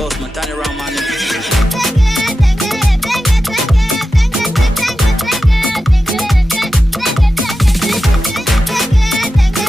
boss, man, turn around, my.